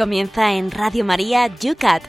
Comienza en Radio María Yucat.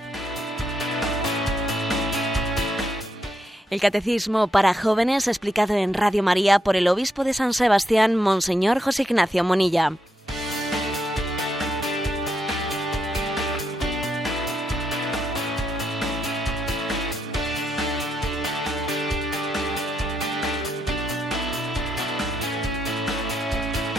El Catecismo para Jóvenes explicado en Radio María por el Obispo de San Sebastián, Monseñor José Ignacio Monilla.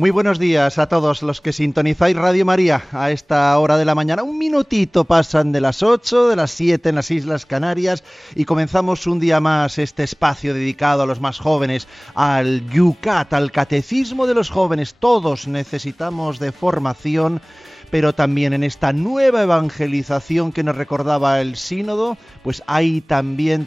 Muy buenos días a todos los que sintonizáis Radio María a esta hora de la mañana. Un minutito pasan de las 8, de las 7 en las Islas Canarias y comenzamos un día más este espacio dedicado a los más jóvenes, al Yucat, al catecismo de los jóvenes. Todos necesitamos de formación pero también en esta nueva evangelización que nos recordaba el sínodo, pues ahí también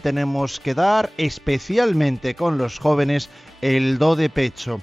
tenemos que dar, especialmente con los jóvenes, el do de pecho.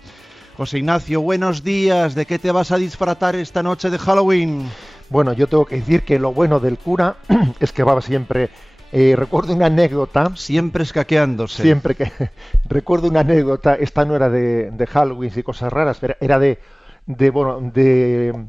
José Ignacio, buenos días. ¿De qué te vas a disfratar esta noche de Halloween? Bueno, yo tengo que decir que lo bueno del cura es que va siempre. Eh, recuerdo una anécdota. Siempre escaqueándose. Siempre que. recuerdo una anécdota. Esta no era de, Halloween y cosas raras, era, de, de, bueno, de,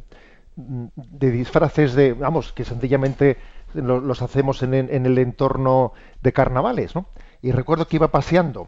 de disfraces de. Vamos, que sencillamente los, hacemos en, en el entorno de carnavales, ¿no? Y recuerdo que iba paseando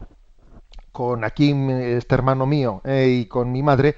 con aquí este hermano mío eh, y con mi madre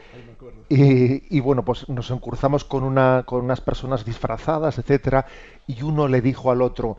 y, bueno pues nos encurzamos con una con unas personas disfrazadas etcétera y uno le dijo al otro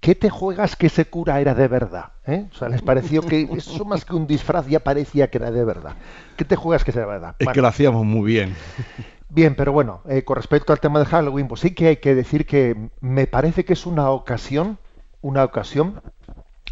¿qué te juegas que ese cura era de verdad? ¿eh? O sea, les pareció que eso más que un disfraz ya parecía que era de verdad. ¿Qué te juegas que sea de verdad? Es que lo hacíamos muy bien. Bien, pero bueno, eh, con respecto al tema de Halloween, pues sí que hay que decir que me parece que es una ocasión, una ocasión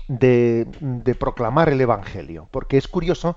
de, proclamar el Evangelio. Porque es curioso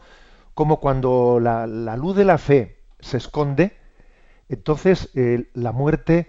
como cuando la, luz de la fe se esconde, entonces eh, la muerte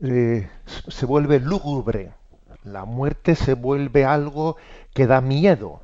eh, se vuelve lúgubre, la muerte se vuelve algo que da miedo,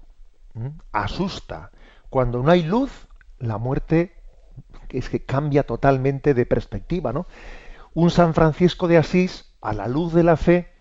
asusta. Cuando no hay luz, la muerte es que cambia totalmente de perspectiva, ¿no? Un San Francisco de Asís, a la luz de la fe,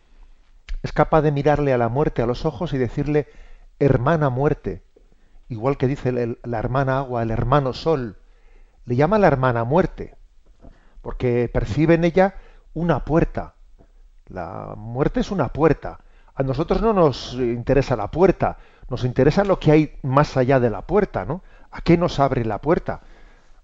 es capaz de mirarle a la muerte a los ojos y decirle, hermana muerte, igual que dice la hermana agua, el hermano sol, le llama la hermana muerte, porque percibe en ella una puerta. La muerte es una puerta. A nosotros no nos interesa la puerta, nos interesa lo que hay más allá de la puerta, ¿no? ¿A qué nos abre la puerta?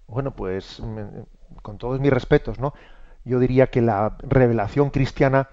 Bueno, pues con todos mis respetos, ¿no? Yo diría que la revelación cristiana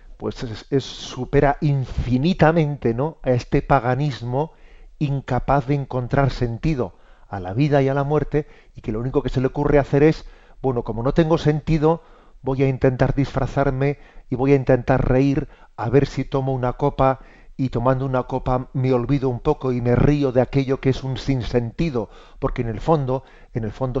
pues es, supera infinitamente ¿no? a este paganismo incapaz de encontrar sentido a la vida y a la muerte y que lo único que se le ocurre hacer es, bueno, como no tengo sentido, voy a intentar disfrazarme y voy a intentar reír a ver si tomo una copa y tomando una copa me olvido un poco y me río de aquello que es un sinsentido, porque en el fondo, en el fondo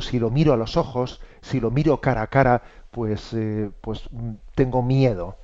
si lo miro a los ojos, si lo miro cara a cara, pues, eh, pues mm, tengo miedo.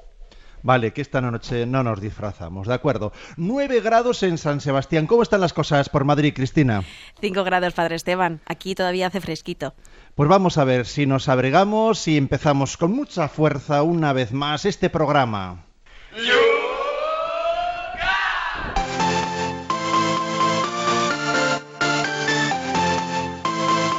Vale, que esta noche no nos disfrazamos, ¿de acuerdo? 9 grados en San Sebastián. ¿Cómo están las cosas por Madrid, Cristina? 5 grados, Padre Esteban. Aquí todavía hace fresquito. Pues vamos a ver si nos abregamos y empezamos con mucha fuerza una vez más este programa.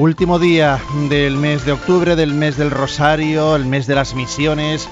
Último día del mes de octubre, del mes del Rosario, el mes de las misiones.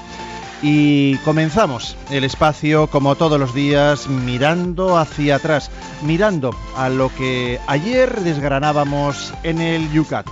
Y comenzamos el espacio, como todos los días, mirando hacia atrás, mirando a lo que ayer desgranábamos en el Yucat.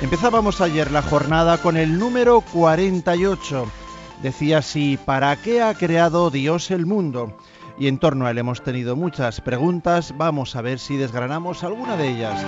Empezábamos ayer la jornada con el número 48. Decía así, ¿para qué ha creado Dios el mundo? Y en torno a él hemos tenido muchas preguntas, vamos a ver si desgranamos alguna de ellas.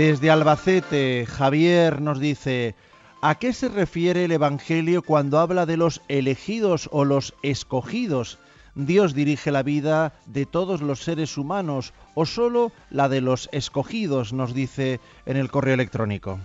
Desde Albacete, Javier nos dice, ¿a qué se refiere el Evangelio cuando habla de los elegidos o los escogidos? ¿Dios dirige la vida de todos los seres humanos o solo la de los escogidos? Nos dice en el correo electrónico.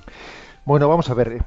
Bueno, vamos a ver.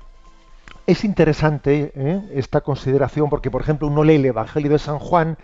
Es interesante ¿eh? esta consideración porque, por ejemplo, uno lee el Evangelio de San Juan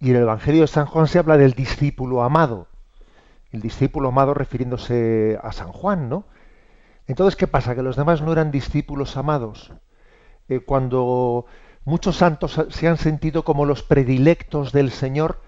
y en el Evangelio de San Juan se habla del discípulo amado el discípulo amado refiriéndose a San Juan, ¿no? Entonces, ¿qué pasa? Que los demás no eran discípulos amados. Eh, cuando muchos santos se han sentido como los predilectos del Señor,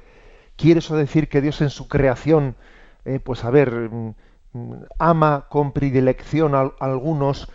¿quiere eso decir que Dios en su creación, eh, pues a ver, mm, mm, ama con predilección a, algunos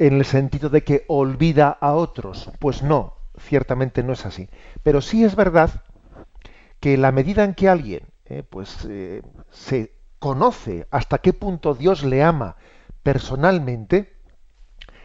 en el sentido de que olvida a otros? Pues no, ciertamente no es así. Pero sí es verdad que la medida en que alguien eh, pues se conoce hasta qué punto Dios le ama personalmente,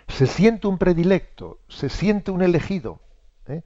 se siente un predilecto, se siente un elegido, ¿eh?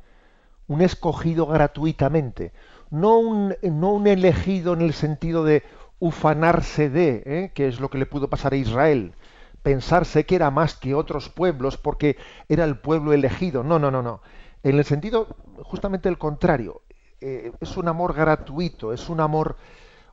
un escogido gratuitamente, no un, no un, elegido en el sentido de ufanarse de, ¿eh? que es lo que le pudo pasar a Israel, pensarse que era más que otros pueblos porque era el pueblo elegido. No, no, no, no. En el sentido justamente el contrario. Eh, es un amor gratuito, es un amor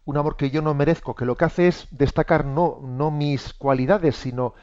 un amor que yo no merezco, que lo que hace es destacar no, no mis cualidades, sino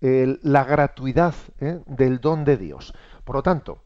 la gratuidad ¿eh? del don de Dios. Por lo tanto,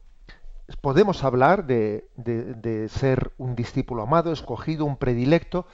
podemos hablar de, de, ser un discípulo amado, escogido, un predilecto,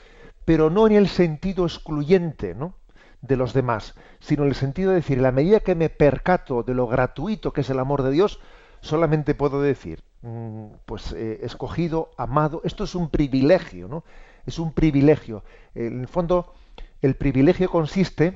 pero no en el sentido excluyente ¿no? de los demás, sino en el sentido de decir, en la medida que me percato de lo gratuito que es el amor de Dios, solamente puedo decir, mm, pues eh, escogido, amado, esto es un privilegio, ¿no? es un privilegio. En el fondo, el privilegio consiste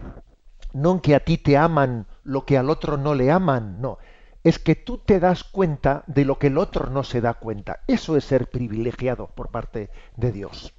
no en que a ti te aman lo que al otro no le aman, no. Es que tú te das cuenta de lo que el otro no se da cuenta. Eso es ser privilegiado por parte de Dios.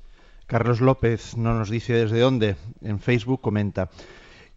Carlos López no nos dice desde dónde. En Facebook comenta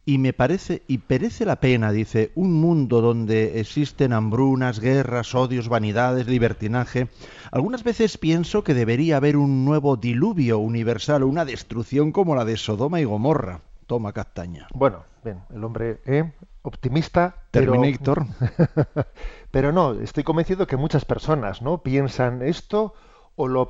y me parece y perece la pena, dice, un mundo donde existen hambrunas, guerras, odios, vanidades, libertinaje. Algunas veces pienso que debería haber un nuevo diluvio universal, una destrucción como la de Sodoma y Gomorra. Toma castaña. Bueno, bien, el hombre ¿eh? optimista. Terminator. Pero... pero no, estoy convencido que muchas personas no piensan esto o lo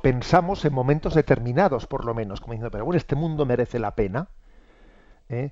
pensamos en momentos determinados, por lo menos, como diciendo, pero bueno, este mundo merece la pena. ¿eh?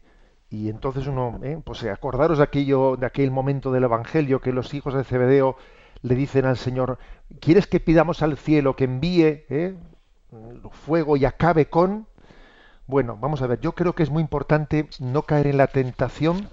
Y entonces uno, ¿eh? pues eh, acordaros de aquello, de aquel momento del Evangelio que los hijos de Zebedeo le dicen al Señor, ¿quieres que pidamos al cielo que envíe ¿eh? fuego y acabe con? Bueno, vamos a ver, yo creo que es muy importante no caer en la tentación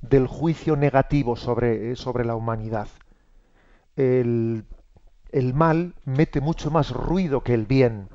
del juicio negativo sobre, sobre la humanidad. El, el mal mete mucho más ruido que el bien.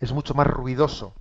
Es mucho más ruidoso.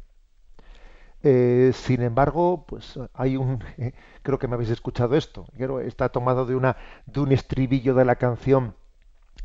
Eh, sin embargo, pues hay un, creo que me habéis escuchado esto, está tomado de una de un estribillo de la canción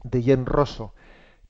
de Jen Rosso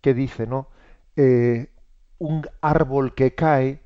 que dice, ¿no? Eh, un árbol que cae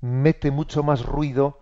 mete mucho más ruido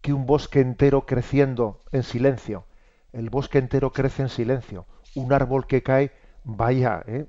que un bosque entero creciendo en silencio. El bosque entero crece en silencio. Un árbol que cae, vaya, ¿eh?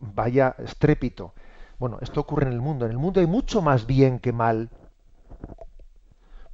vaya estrépito. Bueno, esto ocurre en el mundo. En el mundo hay mucho más bien que mal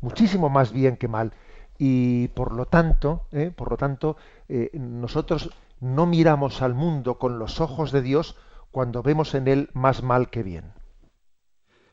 muchísimo más bien que mal. Y por lo tanto, ¿eh? por lo tanto, eh, nosotros no miramos al mundo con los ojos de Dios cuando vemos en él más mal que bien.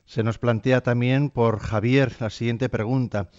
Se nos plantea también por Javier la siguiente pregunta.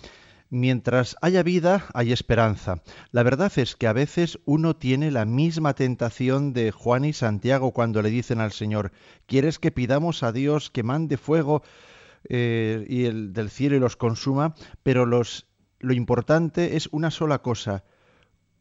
Mientras haya vida, hay esperanza. La verdad es que a veces uno tiene la misma tentación de Juan y Santiago cuando le dicen al Señor, ¿quieres que pidamos a Dios que mande fuego eh, y el del cielo y los consuma, pero los, lo importante es una sola cosa,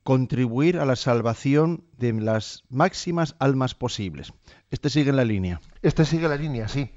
contribuir a la salvación de las máximas almas posibles. Este sigue en la línea. Este sigue la línea, sí.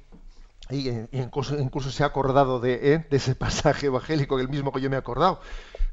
Y, eh, incluso, se ha acordado de, eh, ese pasaje evangélico, el mismo que yo me he acordado.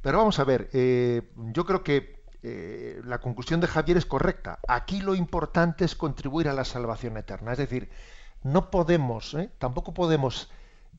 Pero vamos a ver, yo creo que la conclusión de Javier es correcta. Aquí lo importante es contribuir a la salvación eterna. Es decir, no podemos, tampoco podemos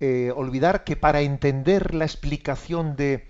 eh, olvidar que para entender la explicación de,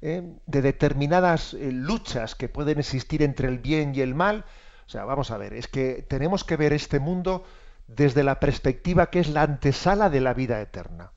eh, de determinadas eh, luchas que pueden existir entre el bien y el mal, o sea, vamos a ver, es que tenemos que ver este mundo desde la perspectiva que es la antesala de la vida eterna.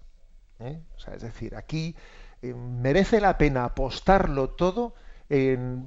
O sea, es decir, aquí merece la pena apostarlo todo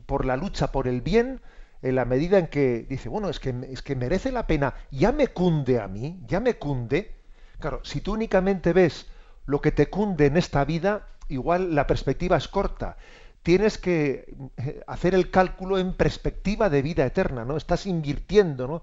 por la lucha por el bien, en la medida en que dice, bueno, es que, es que merece la pena, ya me cunde a mí, ya me cunde, Claro, si tú únicamente ves lo que te cunde en esta vida, igual la perspectiva es corta. Tienes que eh, hacer el cálculo en perspectiva de vida eterna, ¿no? Estás invirtiendo, ¿no?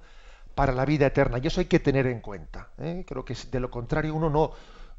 Para la vida eterna. Y eso hay que tener en cuenta. ¿eh? Creo que de lo contrario uno no,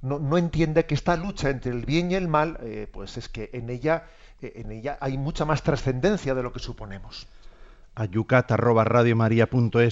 no, entiende que esta lucha entre el bien y el mal, pues es que en ella, en ella hay mucha más trascendencia de lo que suponemos. A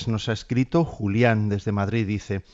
nos ha escrito Julián desde Madrid, dice,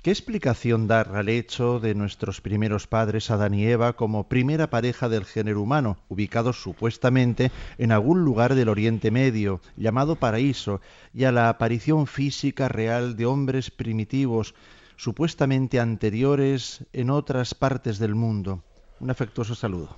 ¿Qué explicación dar al hecho de nuestros primeros padres Adán y Eva como primera pareja del género humano, ubicados supuestamente en algún lugar del Oriente Medio, llamado paraíso, y a la aparición física real de hombres primitivos, supuestamente anteriores en otras partes del mundo? Un afectuoso saludo.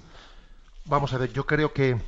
Vamos a ver, yo creo que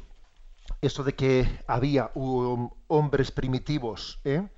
eso de que había hombres primitivos, ¿eh?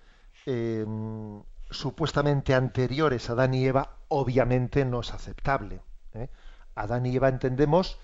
Em, supuestamente anteriores a Adán y Eva, obviamente no es aceptable. ¿eh? Adán y Eva entendemos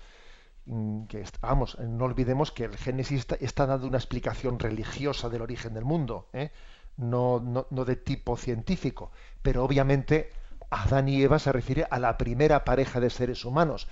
mm, que, vamos, no olvidemos que el Génesis está, dando una explicación religiosa del origen del mundo, ¿eh? no, no, de tipo científico, pero obviamente Adán y Eva se refiere a la primera pareja de seres humanos.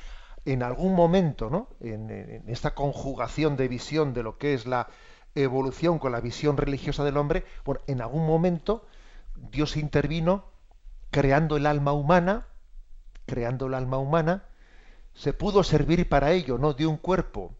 En algún momento, ¿no? en, esta conjugación de visión de lo que es la evolución con la visión religiosa del hombre, bueno, en algún momento Dios intervino creando el alma humana, creando el alma humana, se pudo servir para ello, ¿no? De un cuerpo,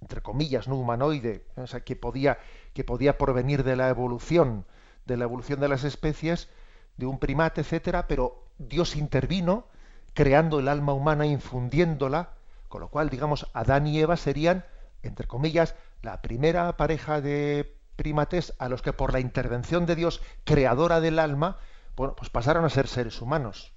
entre comillas, no humanoide, que podía, que podía provenir de la evolución, de la evolución de las especies, de un primate, etcétera, pero Dios intervino creando el alma humana, infundiéndola, con lo cual, digamos, Adán y Eva serían, entre comillas, la primera pareja de primates a los que por la intervención de Dios, creadora del alma, bueno, pues pasaron a ser seres humanos.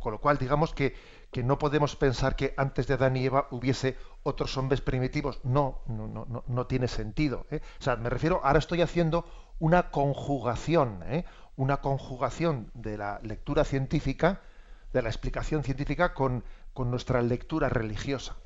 Con lo cual, digamos que, que, no podemos pensar que antes de Adán y Eva hubiese otros hombres primitivos. No, no, no, no, tiene sentido. ¿eh? O sea, me refiero, ahora estoy haciendo una conjugación, ¿eh? una conjugación de la lectura científica, de la explicación científica con, nuestra lectura religiosa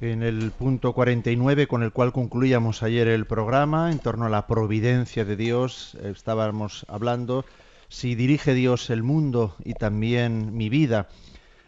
en el punto 49 con el cual concluíamos ayer el programa en torno a la providencia de Dios. Estábamos hablando si dirige Dios el mundo y también mi vida.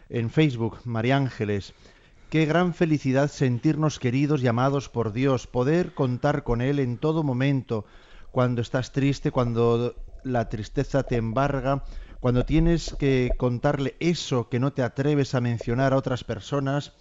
En Facebook, María Ángeles, qué gran felicidad sentirnos queridos y amados por Dios, poder contar con Él en todo momento, cuando estás triste, cuando la tristeza te embarga, cuando tienes que contarle eso que no te atreves a mencionar a otras personas,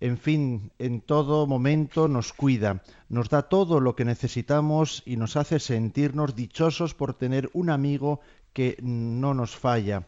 en fin, en todo momento nos cuida, nos da todo lo que necesitamos y nos hace sentirnos dichosos por tener un amigo que no nos falla.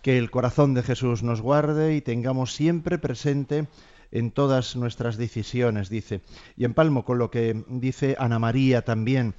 Que el corazón de Jesús nos guarde y tengamos siempre presente en todas nuestras decisiones, dice. Y en palmo con lo que dice Ana María también.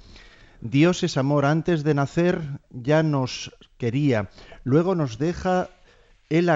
Dios es amor, antes de nacer ya nos quería, luego nos deja el,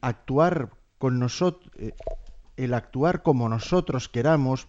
actuar con nosotros, eh, el actuar como nosotros queramos,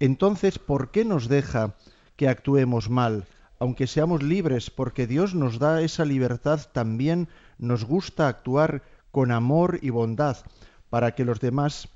entonces ¿por qué nos deja que actuemos mal? Aunque seamos libres, porque Dios nos da esa libertad, también nos gusta actuar con amor y bondad, para que los demás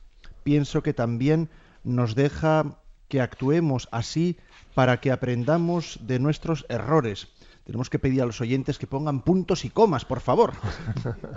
pienso que también nos deja que actuemos así para que aprendamos de nuestros errores. Tenemos que pedir a los oyentes que pongan puntos y comas, por favor.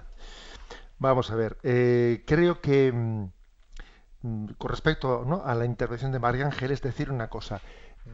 Vamos a ver, eh, creo que mm, con respecto a la intervención de María Ángel decir una cosa,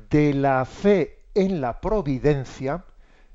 de la fe en la providencia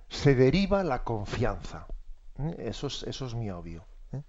se deriva la confianza. ¿eh? Eso, es, eso es mi obvio. ¿eh?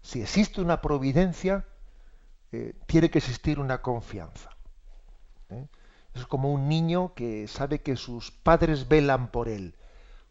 Si existe una providencia, tiene que existir una confianza. Es como un niño que sabe que sus padres velan por él.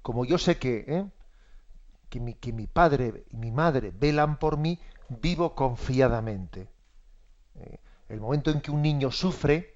Como yo sé que que mi, que mi padre y mi madre velan por mí, vivo confiadamente. Eh, el momento en que un niño sufre,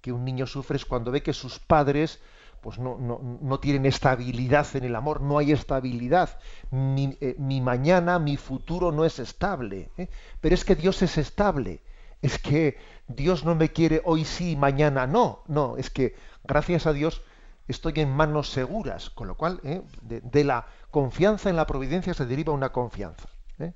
que un niño sufre es cuando ve que sus padres pues no, no, tienen estabilidad en el amor, no hay estabilidad. Mi, eh, mañana, mi futuro no es estable. ¿eh? Pero es que Dios es estable. Es que Dios no me quiere hoy sí, mañana no. No, es que gracias a Dios estoy en manos seguras, con lo cual de, la confianza en la providencia se deriva una confianza. ¿eh?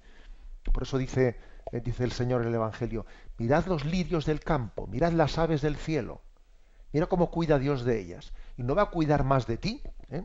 Por eso dice, eh, dice el Señor en el Evangelio, mirad los lirios del campo, mirad las aves del cielo, mira cómo cuida Dios de ellas. ¿Y no va a cuidar más de ti? ¿Eh?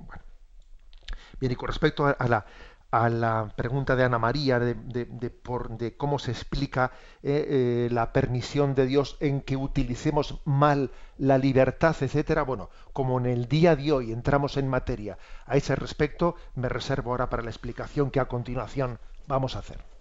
Bien, y con respecto a, la, a la pregunta de Ana María de, de, cómo se explica eh, eh, la permisión de Dios en que utilicemos mal la libertad, etcétera. Bueno, como en el día de hoy entramos en materia a ese respecto, me reservo ahora para la explicación que a continuación vamos a hacer.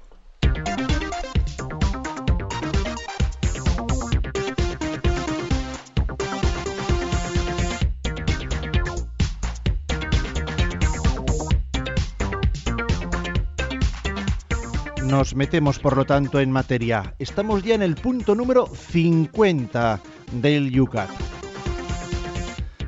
Nos metemos, por lo tanto, en materia. Estamos ya en el punto número 50 del Yucat.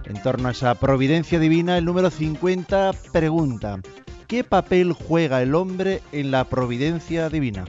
En torno a esa providencia divina, el número 50 pregunta, ¿qué papel juega el hombre en la providencia divina?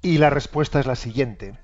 Y la respuesta es la siguiente.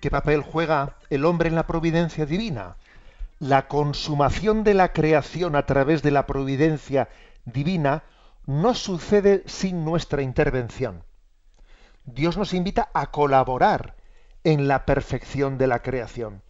¿Qué papel juega el hombre en la providencia divina? La consumación de la creación a través de la providencia divina no sucede sin nuestra intervención. Dios nos invita a colaborar en la perfección de la creación.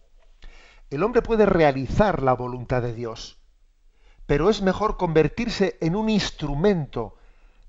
El hombre puede realizar la voluntad de Dios, pero es mejor convertirse en un instrumento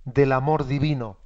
del amor divino.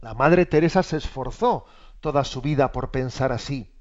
La Madre Teresa se esforzó toda su vida por pensar así.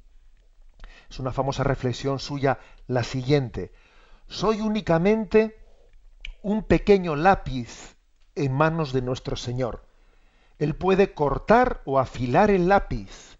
Es una famosa reflexión suya la siguiente. Soy únicamente un pequeño lápiz en manos de nuestro Señor. Él puede cortar o afilar el lápiz.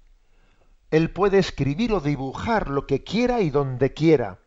Él puede escribir o dibujar lo que quiera y donde quiera.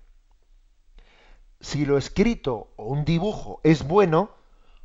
Si lo escrito o un dibujo es bueno,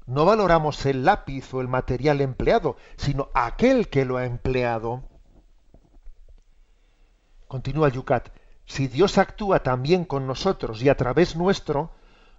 no valoramos el lápiz o el material empleado, sino aquel que lo ha empleado. Continúa Yucat. Si Dios actúa también con nosotros y a través nuestro,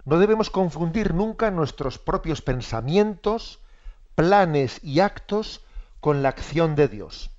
no debemos confundir nunca nuestros propios pensamientos, planes y actos con la acción de Dios.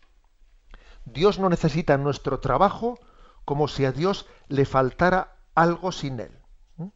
Dios no necesita nuestro trabajo como si a Dios le faltara algo sin él. ¿Mm?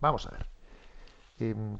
Vamos a ver. Em,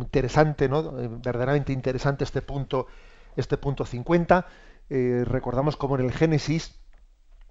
interesante, ¿no? Eh, verdaderamente interesante este punto, este punto 50. Eh, recordamos como en el Génesis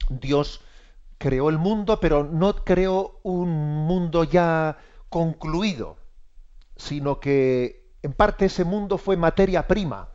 Dios creó el mundo, pero no creó un mundo ya concluido, sino que en parte ese mundo fue materia prima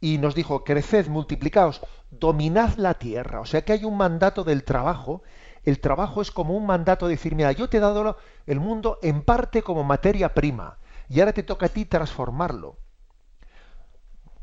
y nos dijo, creced, multiplicaos, dominad la tierra. O sea que hay un mandato del trabajo. El trabajo es como un mandato de decir, mira, yo te he dado el mundo en parte como materia prima y ahora te toca a ti transformarlo.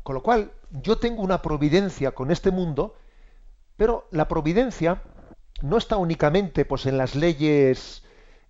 Con lo cual, yo tengo una providencia con este mundo, pero la providencia no está únicamente pues, en las leyes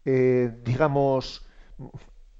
eh, digamos,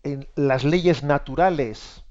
en las leyes naturales,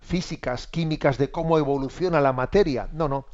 físicas, químicas de cómo evoluciona la materia. No, no.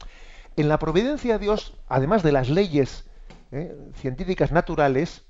En la providencia de Dios, además de las leyes eh, científicas naturales,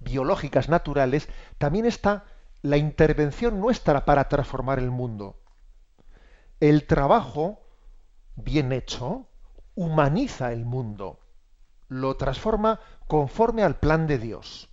biológicas naturales, también está la intervención nuestra para transformar el mundo. El trabajo bien hecho humaniza el mundo, lo transforma conforme al plan de Dios.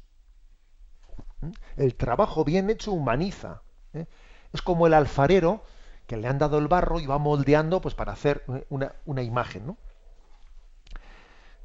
El trabajo bien hecho humaniza. ¿eh? Es como el alfarero que le han dado el barro y va moldeando pues, para hacer ¿eh? una, imagen.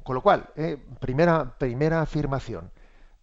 Con lo cual, ¿eh? primera, primera afirmación,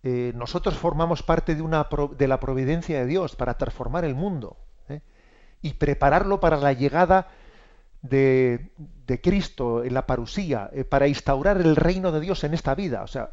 nosotros formamos parte de, una, de la providencia de Dios para transformar el mundo y prepararlo para la llegada de, de, Cristo en la parusía, para instaurar el reino de Dios en esta vida. O sea,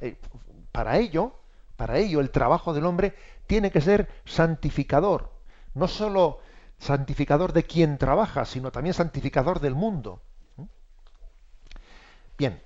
para ello para ello, el trabajo del hombre tiene que ser santificador, no sólo santificador de quien trabaja, sino también santificador del mundo. Bien,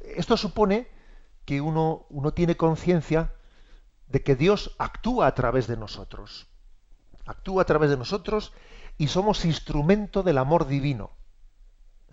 esto supone que uno, tiene conciencia de que Dios actúa a través de nosotros. Actúa a través de nosotros y somos instrumento del amor divino.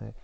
Eh,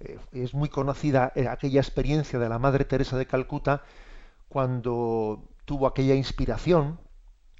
eh, es muy conocida aquella experiencia de la Madre Teresa de Calcuta cuando tuvo aquella inspiración,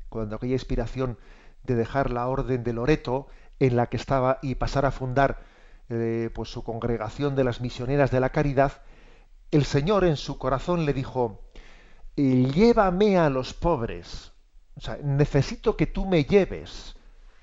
cuando aquella inspiración de dejar la orden de Loreto en la que estaba y pasar a fundar eh, pues su congregación de las misioneras de la caridad, el Señor en su corazón le dijo, llévame a los pobres, o sea, necesito que tú me lleves,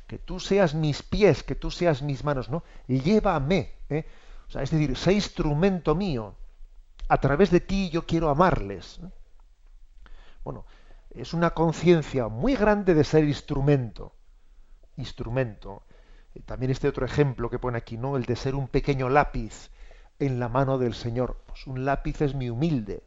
que tú seas mis pies, que tú seas mis manos, ¿no? Llévame, ¿eh? es decir, sé instrumento mío, a través de ti yo quiero amarles. Bueno, es una conciencia muy grande de ser instrumento. instrumento. Eh, también este otro ejemplo que pone aquí, ¿no? El de ser un pequeño lápiz en la mano del Señor. Pues un lápiz es muy humilde.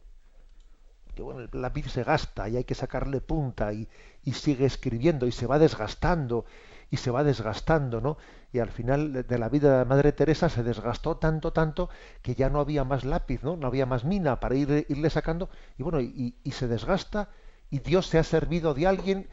Que bueno, el lápiz se gasta y hay que sacarle punta y, y sigue escribiendo y se va desgastando y se va desgastando, ¿no? Y al final de la vida de Madre Teresa se desgastó tanto, tanto, que ya no había más lápiz, ¿no? No había más mina para ir, irle sacando, y bueno, y, y se desgasta, y Dios se ha servido de alguien,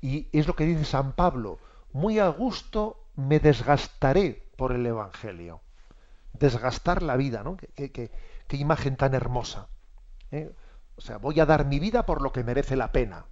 y es lo que dice San Pablo, muy a gusto me desgastaré por el Evangelio. Desgastar la vida, ¿no? Qué, qué, qué imagen tan hermosa. ¿eh? O sea, voy a dar mi vida por lo que merece la pena.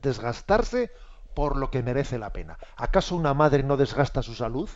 Desgastarse por lo que merece la pena. ¿Acaso una madre no desgasta su salud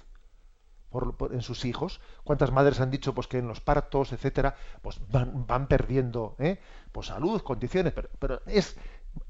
por, en sus hijos? ¿Cuántas madres han dicho pues que en los partos, etcétera, pues van, perdiendo ¿eh? pues salud, condiciones, pero, es,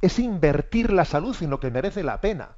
es invertir la salud en lo que merece la pena.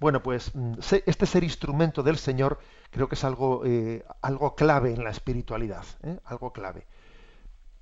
Bueno, pues mm, este ser instrumento del Señor creo que es algo, eh, algo clave en la espiritualidad, ¿eh? algo clave.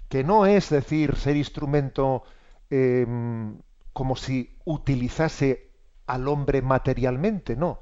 Que no es decir ser instrumento eh, como si utilizase al hombre materialmente, no.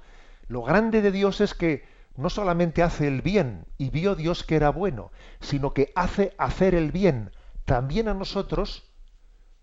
Lo grande de Dios es que no solamente hace el bien y vio Dios que era bueno, sino que hace hacer el bien también a nosotros,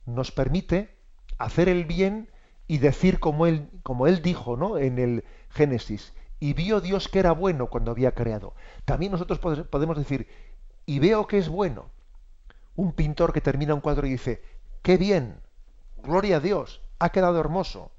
nos permite hacer el bien y decir como él, como él dijo ¿no? en el Génesis, y vio Dios que era bueno cuando había creado. También nosotros podemos decir, y veo que es bueno. Un pintor que termina un cuadro y dice, qué bien, gloria a Dios, ha quedado hermoso.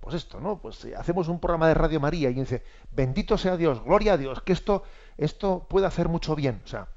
Pues esto, ¿no? Pues eh, hacemos un programa de Radio María y dice, bendito sea Dios, gloria a Dios, que esto, esto puede hacer mucho bien. O sea,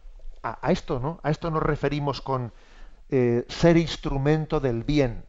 a, esto, ¿no? A esto nos referimos con eh, ser instrumento del bien.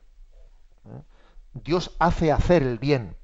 ¿Eh? Dios hace hacer el bien.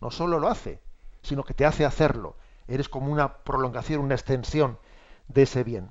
No solo lo hace, sino que te hace hacerlo. Eres como una prolongación, una extensión de ese bien.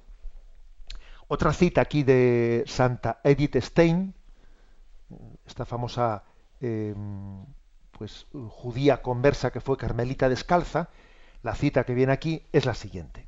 Otra cita aquí de Santa Edith Stein, esta famosa eh, pues judía conversa que fue carmelita descalza, la cita que viene aquí es la siguiente.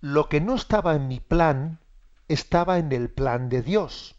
Lo que no estaba en mi plan estaba en el plan de Dios.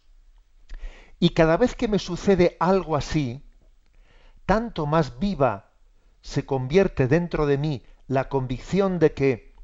Y cada vez que me sucede algo así, tanto más viva se convierte dentro de mí la convicción de que,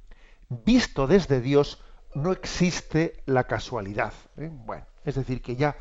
visto desde Dios, no existe la casualidad. ¿eh? Bueno, es decir, que ya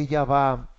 ella va,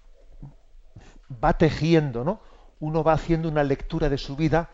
va tejiendo, ¿no? Uno va haciendo una lectura de su vida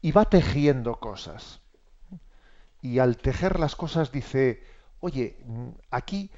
y va tejiendo cosas. Y al tejer las cosas dice, oye, aquí,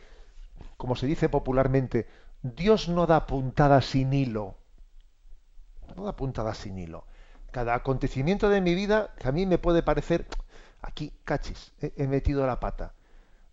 como se dice popularmente, Dios no da puntada sin hilo. No da puntada sin hilo. Cada acontecimiento de mi vida que a mí me puede parecer, aquí, cachis, he metido la pata.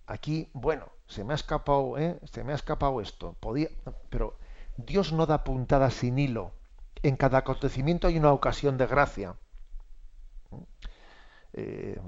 Aquí, bueno, se me ha escapado, ¿eh? se me ha escapado esto. Podía, pero Dios no da puntada sin hilo. En cada acontecimiento hay una ocasión de gracia. Eh,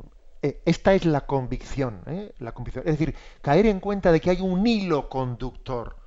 eh, esta es la convicción, ¿eh? la convicción. Es decir, caer en cuenta de que hay un hilo conductor,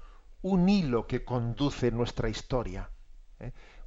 un hilo que conduce nuestra historia,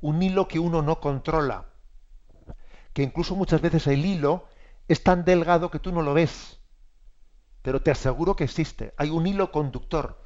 un hilo que uno no controla, que incluso muchas veces el hilo es tan delgado que tú no lo ves, pero te aseguro que existe. Hay un hilo conductor.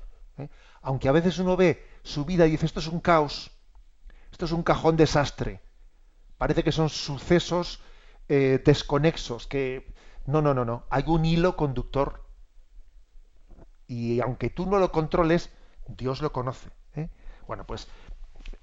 Aunque a veces uno ve su vida y dice esto es un caos, esto es un cajón desastre. Parece que son sucesos desconexos que no, no, no, no. Hay un hilo conductor. Y aunque tú no lo controles, Dios lo conoce. ¿eh? Bueno, pues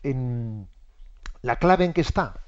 en la clave en que está,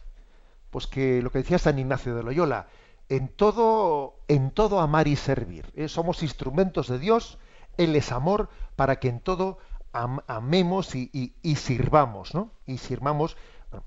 pues que lo que decía San Ignacio de Loyola, en todo, en todo amar y servir. ¿eh? Somos instrumentos de Dios, Él es amor, para que en todo am amemos y, sirvamos, ¿no? Y sirvamos. Bueno,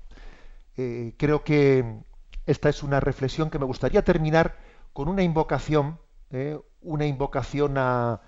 eh, creo que esta es una reflexión que me gustaría terminar con una invocación, eh, una invocación a,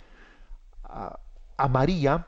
a, María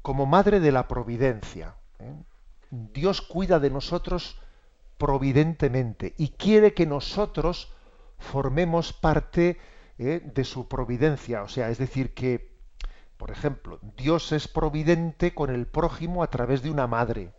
como Madre de la Providencia. Dios cuida de nosotros providentemente y quiere que nosotros formemos parte eh, de su providencia. O sea, es decir, que, por ejemplo, Dios es providente con el prójimo a través de una madre.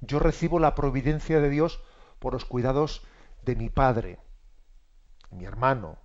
Yo recibo la providencia de Dios por los cuidados de mi padre de mi hermano,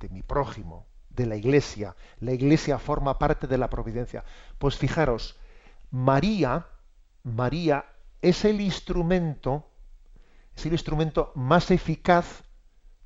de mi prójimo, de la iglesia. La iglesia forma parte de la providencia. Pues fijaros, María María es el instrumento, es el instrumento más eficaz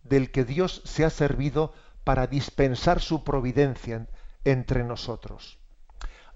del que Dios se ha servido para dispensar su providencia entre nosotros.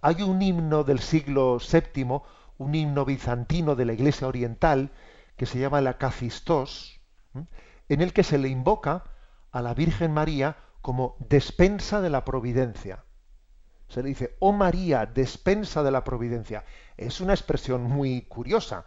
Hay un himno del siglo VII, un himno bizantino de la Iglesia Oriental, que se llama la Cacistos, en el que se le invoca a la Virgen María como despensa de la providencia. Se le dice, oh María, despensa de la providencia. Es una expresión muy curiosa,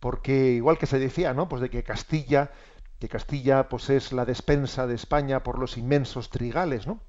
porque igual que se decía, ¿no? Pues de que Castilla, que Castilla pues es la despensa de España por los inmensos trigales, ¿no?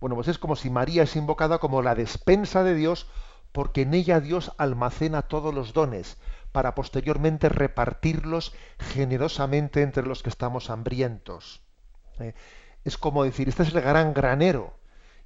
Bueno, pues es como si María es invocada como la despensa de Dios, porque en ella Dios almacena todos los dones, para posteriormente repartirlos generosamente entre los que estamos hambrientos. ¿eh? Es como decir, este es el gran granero,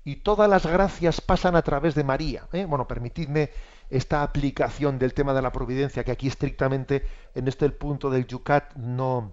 y todas las gracias pasan a través de María. ¿eh? Bueno, permitidme esta aplicación del tema de la providencia, que aquí estrictamente en este punto del Yucat no,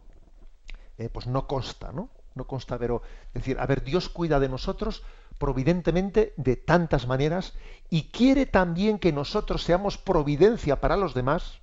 eh, pues no consta, ¿no? No consta, pero es decir, a ver, Dios cuida de nosotros providentemente de tantas maneras y quiere también que nosotros seamos providencia para los demás.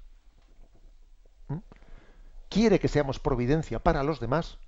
Quiere que seamos providencia para los demás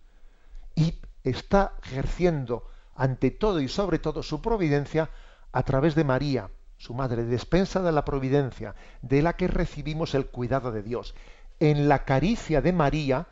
y está ejerciendo ante todo y sobre todo su providencia a través de María, su madre, despensa de la providencia, de la que recibimos el cuidado de Dios. En la caricia de María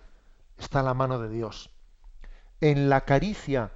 está la mano de Dios. En la caricia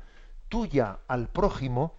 tuya al prójimo,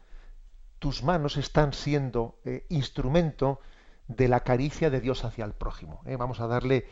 tus manos están siendo eh, instrumento de la caricia de Dios hacia el prójimo. ¿eh? Vamos a darle,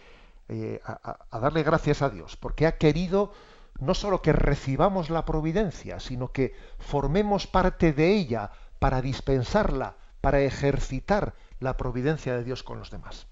eh, a darle gracias a Dios, porque ha querido no solo que recibamos la providencia, sino que formemos parte de ella para dispensarla, para ejercitar la providencia de Dios con los demás.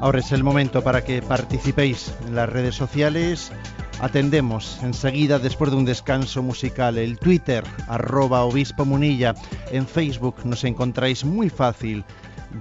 Ahora es el momento para que participéis en las redes sociales Atendemos enseguida después de un descanso musical el Twitter, arroba obispo munilla. En Facebook nos encontráis muy fácil,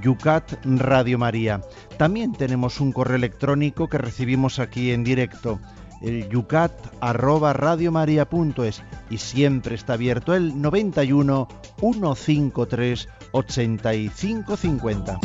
Yucat Radio María. También tenemos un correo electrónico que recibimos aquí en directo, el yucat arroba radiomaria.es y siempre está abierto el 91 153 8550.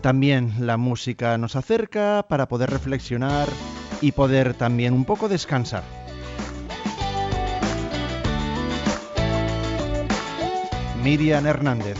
También la música nos acerca para poder reflexionar y poder también un poco descansar. Miriam Hernández.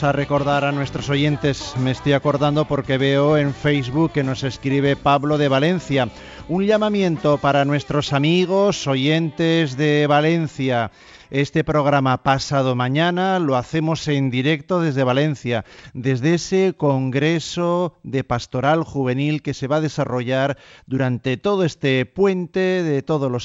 A recordar a nuestros oyentes, me estoy acordando porque veo en Facebook que nos escribe Pablo de Valencia, un llamamiento para nuestros amigos, oyentes de Valencia. Este programa pasado mañana lo hacemos en directo desde Valencia, desde ese Congreso de Pastoral Juvenil que se va a desarrollar durante todo este puente de todos los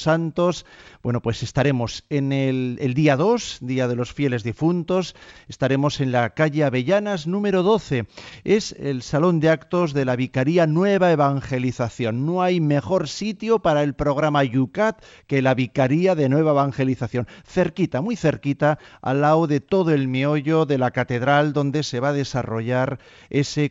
santos. Bueno, pues estaremos en el, día 2, Día de los Fieles Difuntos, estaremos en la calle Avellanas número 12. Es el salón de actos de la Vicaría Nueva Evangelización. No hay mejor sitio para el programa Yucat que la Vicaría de Nueva Evangelización cerquita, muy cerquita, al lado de todo el meollo de la catedral donde se va a desarrollar ese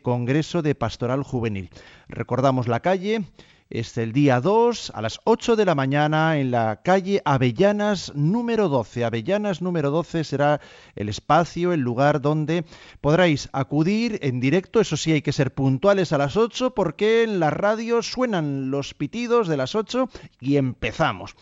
Congreso de Pastoral Juvenil. Recordamos la calle, es el día 2 a las 8 de la mañana en la calle Avellanas número 12. Avellanas número 12 será el espacio, el lugar donde podréis acudir en directo. Eso sí, hay que ser puntuales a las 8 porque en la radio suenan los pitidos de las 8 y empezamos.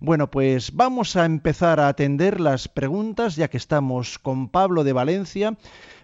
Bueno, pues vamos a empezar a atender las preguntas ya que estamos con Pablo de Valencia.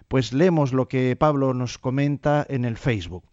Pues leemos lo que Pablo nos comenta en el Facebook.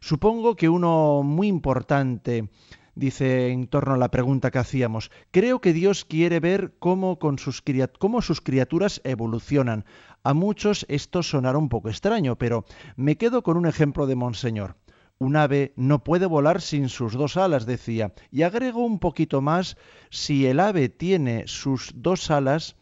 Supongo que uno muy importante dice en torno a la pregunta que hacíamos. Creo que Dios quiere ver cómo, sus criaturas evolucionan. A muchos esto sonará un poco extraño, pero me quedo con un ejemplo de Monseñor. Un ave no puede volar sin sus dos alas, decía, y agrego un poquito más, si el ave tiene sus dos alas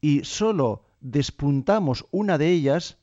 y solo despuntamos una de ellas,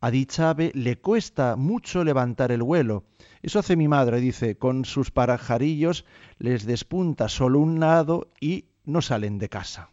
a dicha ave le cuesta mucho levantar el vuelo. Eso hace mi madre, dice, con sus parajarillos les despunta solo un lado y no salen de casa.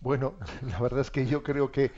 Bueno, la verdad es que yo creo que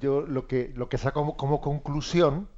yo lo que lo que saco como, conclusión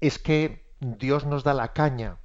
es que Dios nos da la caña,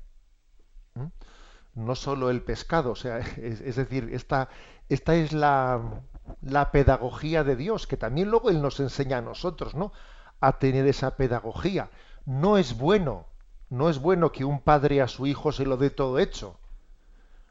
no solo el pescado, o sea, es, decir, esta, esta es la, la pedagogía de Dios, que también luego Él nos enseña a nosotros, ¿no? a tener esa pedagogía. No es bueno, no es bueno que un padre a su hijo se lo dé todo hecho.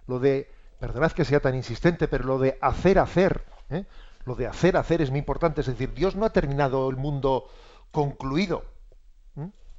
Lo de, perdonad que sea tan insistente, pero lo de hacer, hacer, ¿eh? lo de hacer, hacer es muy importante. Es decir, Dios no ha terminado el mundo concluido.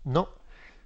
No.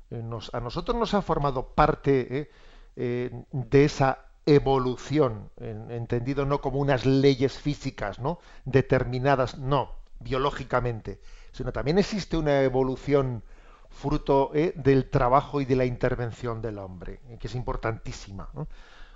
Eh, a nosotros nos ha formado parte ¿eh? de esa evolución, entendido no como unas leyes físicas, ¿no? Determinadas, no, biológicamente, sino también existe una evolución fruto eh, del trabajo y de la intervención del hombre, eh, que es importantísima.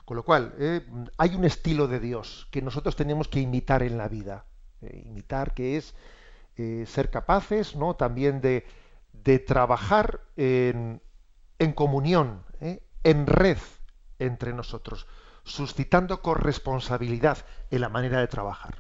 Con lo cual, eh, hay un estilo de Dios que nosotros tenemos que imitar en la vida. imitar que es ser capaces ¿no? también de, de trabajar en, en comunión, en red entre nosotros, suscitando corresponsabilidad en la manera de trabajar.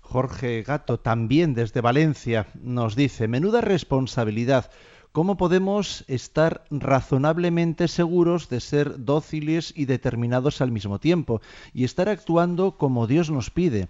Jorge Gato, también desde Valencia, nos dice, menuda responsabilidad. ¿Cómo podemos estar razonablemente seguros de ser dóciles y determinados al mismo tiempo y estar actuando como Dios nos pide?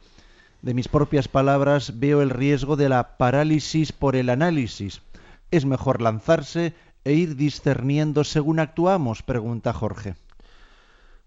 De mis propias palabras veo el riesgo de la parálisis por el análisis. ¿Es mejor lanzarse e ir discerniendo según actuamos? pregunta Jorge.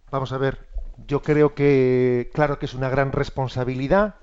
Vamos a ver, yo creo que, claro que es una gran responsabilidad,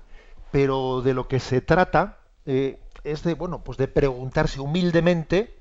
pero de lo que se trata eh, es de bueno pues de preguntarse humildemente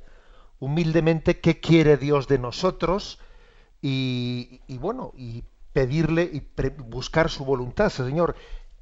humildemente qué quiere Dios de nosotros y, bueno y pedirle y buscar su voluntad Señor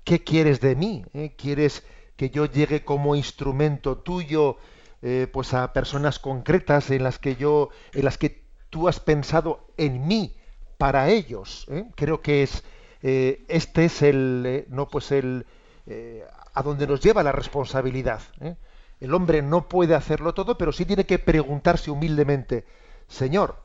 qué quieres de mí ¿Eh? quieres que yo llegue como instrumento tuyo eh, pues a personas concretas en las que yo en las que tú has pensado en mí para ellos creo que es este es el no pues el eh, a donde nos lleva la responsabilidad. ¿eh? El hombre no puede hacerlo todo, pero sí tiene que preguntarse humildemente, Señor,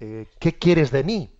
eh, ¿qué quieres de mí?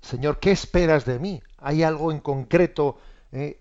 Señor, ¿qué esperas de mí? ¿Hay algo en concreto,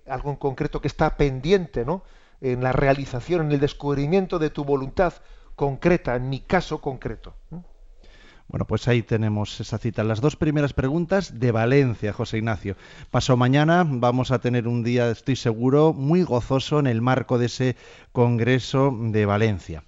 algo en concreto que está pendiente, ¿no? En la realización, en el descubrimiento de tu voluntad concreta, en mi caso concreto. Bueno, pues ahí tenemos esa cita. Las dos primeras preguntas de Valencia, José Ignacio. Paso mañana vamos a tener un día, estoy seguro, muy gozoso en el marco de ese Congreso de Valencia.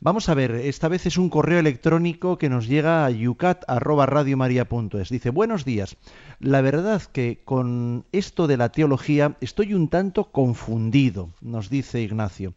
Vamos a ver, esta vez es un correo electrónico que nos llega a yucat.radiomaria.es. Dice, buenos días. La verdad que con esto de la teología estoy un tanto confundido, nos dice Ignacio.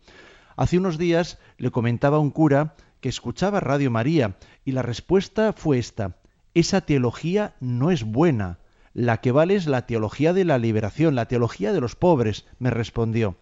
Hace unos días le comentaba a un cura escuchaba Radio María y la respuesta fue esta. Esa teología no es buena. La que vale es la teología de la liberación, la teología de los pobres, me respondió.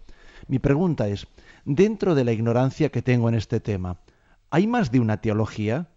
Mi pregunta es, dentro de la ignorancia que tengo en este tema, ¿hay más de una teología?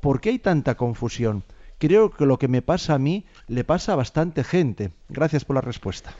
¿Por qué hay tanta confusión? Creo que lo que me pasa a mí le pasa a bastante gente. Gracias por la respuesta.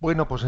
Bueno, pues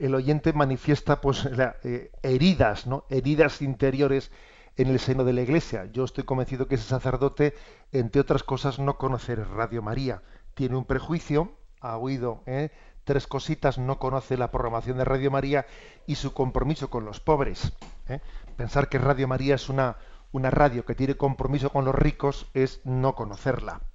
el, oyente manifiesta pues eh, heridas, ¿no? Heridas interiores en el seno de la Iglesia. Yo estoy convencido que ese sacerdote, entre otras cosas, no conoce Radio María. Tiene un prejuicio, ha oído ¿eh? tres cositas, no conoce la programación de Radio María y su compromiso con los pobres. ¿eh? Pensar que Radio María es una, una radio que tiene compromiso con los ricos es no conocerla.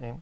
¿eh?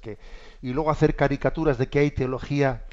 que, y luego hacer caricaturas de que hay teología,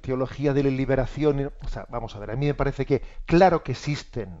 teología de la liberación. vamos a ver, a mí me parece que claro que existen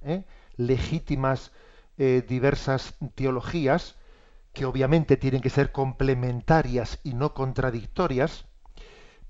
legítimas eh, diversas teologías, que obviamente tienen que ser complementarias y no contradictorias,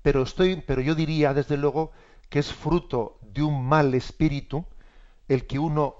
pero, estoy, pero yo diría, desde luego, que es fruto de un mal espíritu el que uno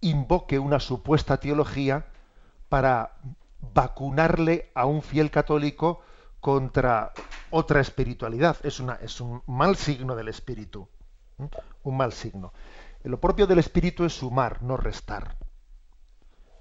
invoque una supuesta teología para vacunarle a un fiel católico contra otra espiritualidad. Es, una, es un mal signo del espíritu. Un mal signo. Lo propio del espíritu es sumar, no restar.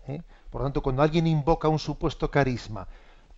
¿Eh? Por lo tanto, cuando alguien invoca un supuesto carisma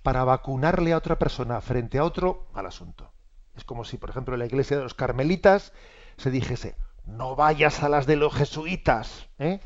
para vacunarle a otra persona frente a otro, mal asunto. Es como si, por ejemplo, en la iglesia de los carmelitas se dijese, no vayas a las de los jesuitas. ¿eh?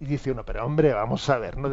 y dice uno, pero hombre, vamos a ver, ¿no?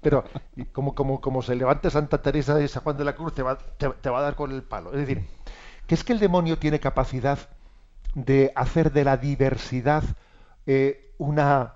Pero como, como, se levante Santa Teresa de San Juan de la Cruz, te va, te, va a dar con el palo. Es decir, que es que el demonio tiene capacidad de hacer de la diversidad eh, una,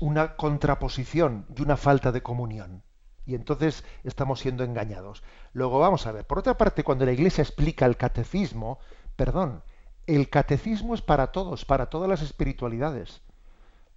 una contraposición y una falta de comunión. Y entonces estamos siendo engañados. Luego vamos a ver, por otra parte, cuando la Iglesia explica el catecismo, perdón, el catecismo es para todos, para todas las espiritualidades.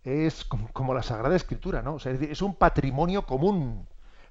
Es como, la Sagrada Escritura, ¿no? es un patrimonio común,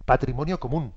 patrimonio común.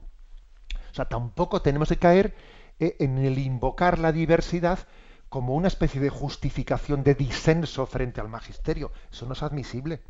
O sea, tampoco tenemos que caer eh, en el invocar la diversidad como una especie de justificación de disenso frente al magisterio. Eso no es admisible.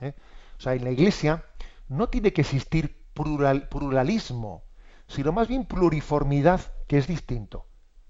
¿Eh? O sea, en la Iglesia no tiene que existir pluralismo, sino más bien pluriformidad, que es distinto.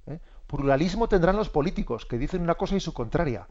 ¿eh? Pluralismo tendrán los políticos, que dicen una cosa y su contraria.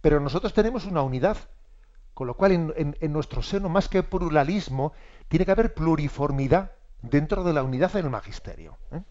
Pero nosotros tenemos una unidad, con lo cual en, nuestro seno, más que pluralismo, tiene que haber pluriformidad dentro de la unidad en el magisterio. ¿eh?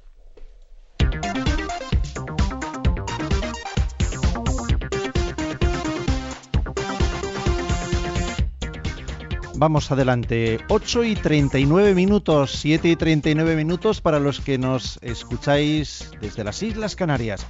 Vamos adelante. 8 y 39 minutos, 7 y 39 minutos para los que nos escucháis desde las Islas Canarias.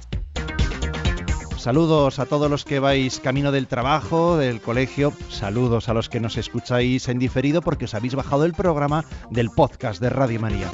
Saludos a todos los que vais camino del trabajo, del colegio. Saludos a los que nos escucháis en diferido porque os habéis bajado el programa del podcast de Radio María.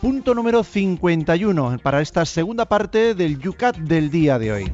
Punto número 51 para esta segunda parte del Yucat del día de hoy.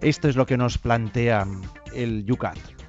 Esto es lo que nos plantea el Yucat.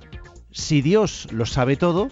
Si Dios lo sabe todo,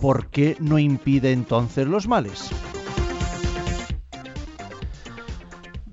¿por qué no impide entonces los males?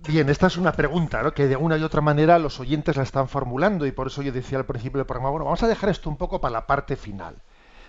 Bien, esta es una pregunta ¿no? que de una y otra manera los oyentes la están formulando y por eso yo decía al principio del programa, bueno, vamos a dejar esto un poco para la parte final.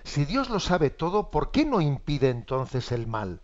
Si Dios lo sabe todo, ¿por qué no impide entonces el mal?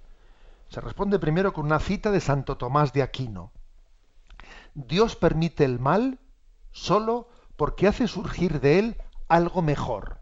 Se responde primero con una cita de Santo Tomás de Aquino. Dios permite el mal solo porque hace surgir de él algo mejor.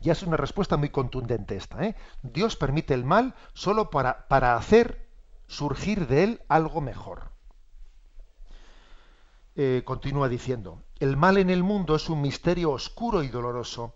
Ya es una respuesta muy contundente esta. ¿eh? Dios permite el mal solo para, para hacer surgir de él algo mejor. Eh, continúa diciendo, el mal en el mundo es un misterio oscuro y doloroso.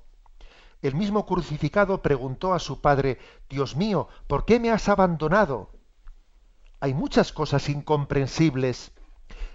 El mismo crucificado preguntó a su padre, Dios mío, ¿por qué me has abandonado? Hay muchas cosas incomprensibles,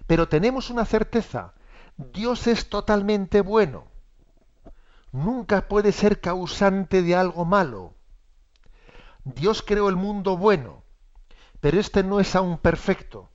pero tenemos una certeza, Dios es totalmente bueno nunca puede ser causante de algo malo. Dios creó el mundo bueno, pero este no es aún perfecto.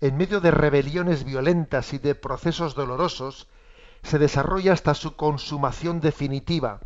En medio de rebeliones violentas y de procesos dolorosos, se desarrolla hasta su consumación definitiva.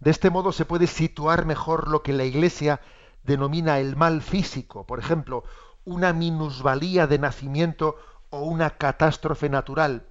De este modo se puede situar mejor lo que la Iglesia denomina el mal físico, por ejemplo, una minusvalía de nacimiento o una catástrofe natural.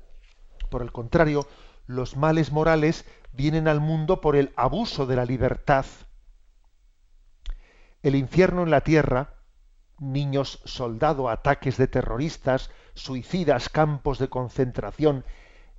Por el contrario, los males morales vienen al mundo por el abuso de la libertad. El infierno en la tierra, niños soldado, ataques de terroristas, suicidas, campos de concentración,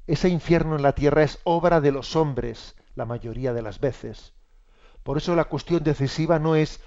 ese infierno en la tierra es obra de los hombres la mayoría de las veces. Por eso la cuestión decisiva no es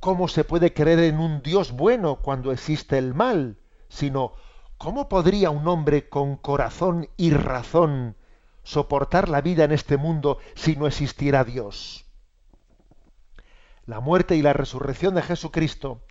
cómo se puede creer en un Dios bueno cuando existe el mal, sino cómo podría un hombre con corazón y razón soportar la vida en este mundo si no existiera Dios. La muerte y la resurrección de Jesucristo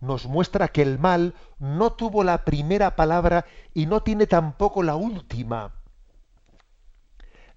nos muestra que el mal no tuvo la primera palabra y no tiene tampoco la última.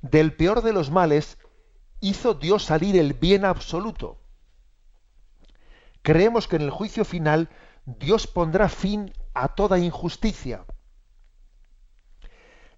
Del peor de los males hizo Dios salir el bien absoluto. Creemos que en el juicio final Dios pondrá fin a toda injusticia.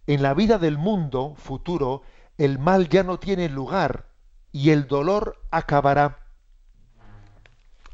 En la vida del mundo futuro, el mal ya no tiene lugar y el dolor acabará.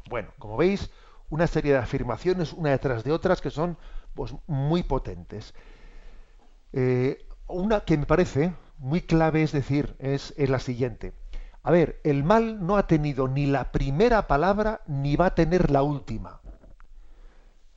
Bueno, como veis, una serie de afirmaciones, una detrás de otras, que son pues, muy potentes. Eh, una que me parece muy clave, es decir, es, es la siguiente. A ver, el mal no ha tenido ni la primera palabra ni va a tener la última.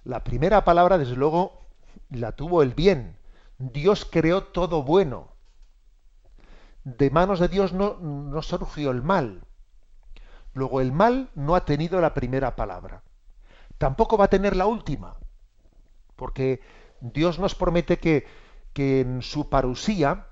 La primera palabra, desde luego, la tuvo el bien. Dios creó todo bueno. De manos de Dios no, surgió el mal. Luego el mal no ha tenido la primera palabra. Tampoco va a tener la última. Porque Dios nos promete que, que en su parusía,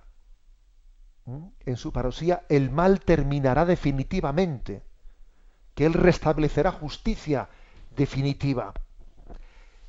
en su parusía, el mal terminará definitivamente. Que Él restablecerá justicia definitiva.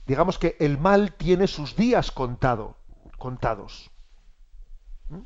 Digamos que el mal tiene sus días contado contados. ¿Mm?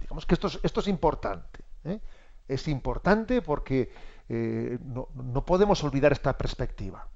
Digamos que esto es, importante. ¿eh? Es importante porque eh, no, podemos olvidar esta perspectiva.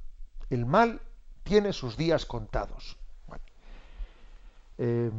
El mal tiene sus días contados. Eh,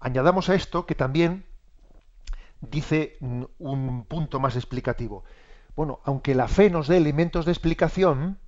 añadamos a esto que también dice un punto más explicativo. Bueno, aunque la fe nos dé elementos de explicación,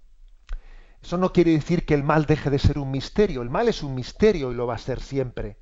eso no quiere decir que el mal deje de ser un misterio. El mal es un misterio y lo va a ser siempre.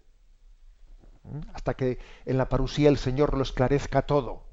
¿Mm? Hasta que en la parusía el Señor lo esclarezca todo.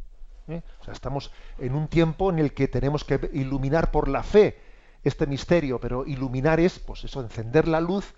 ¿eh? O sea, estamos en un tiempo en el que tenemos que iluminar por la fe este misterio, pero iluminar es, pues eso, encender la luz,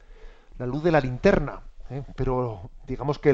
la luz de la linterna. ¿eh? Pero digamos que,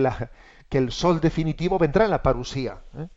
el sol definitivo vendrá en la parusía. ¿eh?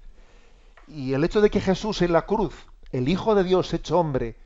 Y el hecho de que Jesús en la cruz, el Hijo de Dios hecho hombre,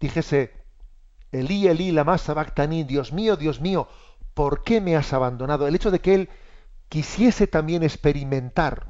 dijese, Elí, Elí, lama sabactaní, Dios mío, Dios mío, ¿por qué me has abandonado? El hecho de que él quisiese también experimentar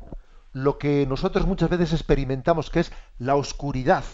lo que nosotros muchas veces experimentamos, que es la oscuridad,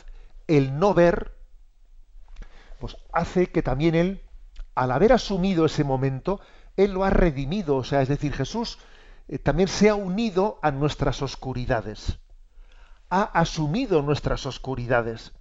el no ver, pues hace que también él, al haber asumido ese momento, él lo ha redimido, o sea, es decir, Jesús eh, también se ha unido a nuestras oscuridades, ha asumido nuestras oscuridades.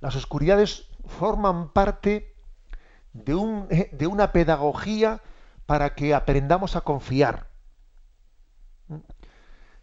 Las oscuridades forman parte de, un, de una pedagogía para que aprendamos a confiar.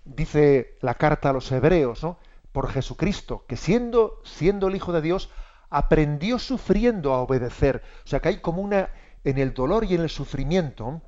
Dice la carta a los hebreos, ¿no? por Jesucristo, que siendo, siendo el Hijo de Dios, aprendió sufriendo a obedecer. O sea que hay como una, en el dolor y en el sufrimiento,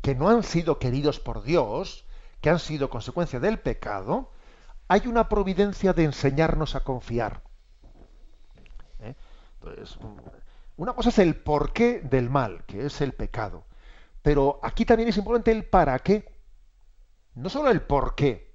que no han sido queridos por Dios, que han sido consecuencia del pecado, hay una providencia de enseñarnos a confiar. Entonces, una cosa es el porqué del mal, que es el pecado. Pero aquí también es importante el para qué. No solo el por qué.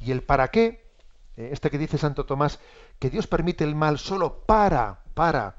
Y el para qué, eh, este que dice Santo Tomás, que Dios permite el mal solo para, para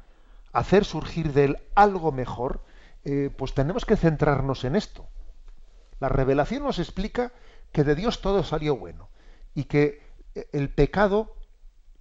hacer surgir de él algo mejor, eh, pues tenemos que centrarnos en esto. La revelación nos explica que de Dios todo salió bueno y que eh, el pecado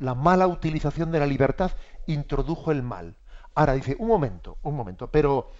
la mala utilización de la libertad introdujo el mal. Ahora dice, un momento, un momento, pero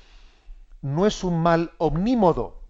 no es un mal omnímodo.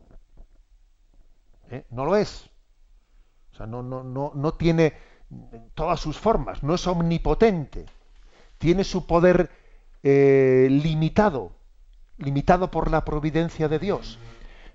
¿Eh? No lo es. O sea, no, no, no, no tiene todas sus formas, no es omnipotente. Tiene su poder eh, limitado, limitado por la providencia de Dios.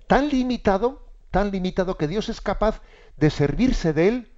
Tan limitado, tan limitado que Dios es capaz de servirse de él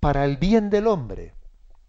para el bien del hombre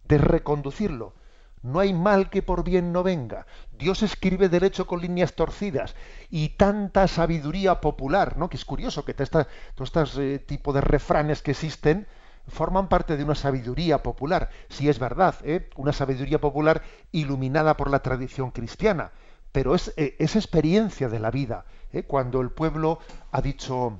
de reconducirlo. No hay mal que por bien no venga. Dios escribe derecho con líneas torcidas y tanta sabiduría popular, ¿no? Que es curioso que todos estos eh, tipos de refranes que existen forman parte de una sabiduría popular. Si es verdad, ¿eh? una sabiduría popular iluminada por la tradición cristiana, pero es, eh, experiencia de la vida. ¿eh? Cuando el pueblo ha dicho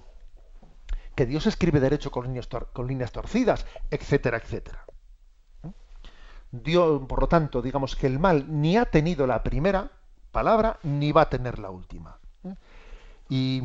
que Dios escribe derecho con líneas, con líneas torcidas, etcétera, etcétera. Dios, por lo tanto, digamos que el mal ni ha tenido la primera palabra ni va a tener la última. ¿eh? Y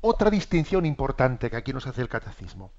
otra distinción importante que aquí nos hace el catecismo.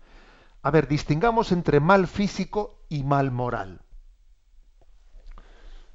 A ver, distingamos entre mal físico y mal moral.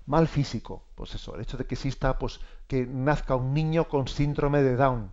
Mal físico, pues eso, el hecho de que exista, pues, que nazca un niño con síndrome de Down.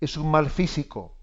¿Es un mal físico?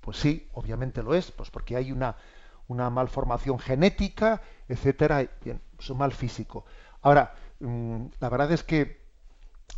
Pues sí, obviamente lo es, pues porque hay una, una malformación genética, etcétera, un mal físico. Ahora, mm, la verdad es que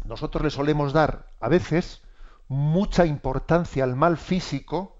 nosotros le solemos dar a veces mucha importancia al mal físico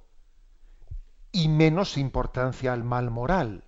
y menos importancia al mal moral.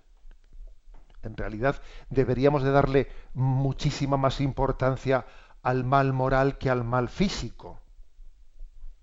En realidad deberíamos de darle muchísima más importancia al mal moral que al mal físico.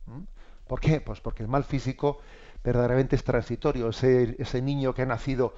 ¿Mm? ¿Por qué? Pues porque el mal físico verdaderamente es transitorio. Ese, ese niño que ha nacido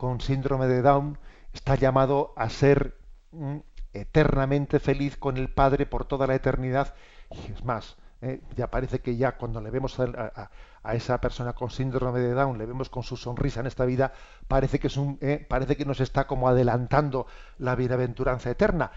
con síndrome de Down está llamado a ser mm, eternamente feliz con el Padre por toda la eternidad. Y es más, eh, ya parece que ya cuando le vemos a, esa persona con síndrome de Down, le vemos con su sonrisa en esta vida, parece que, es un, eh, parece que nos está como adelantando la bienaventuranza eterna.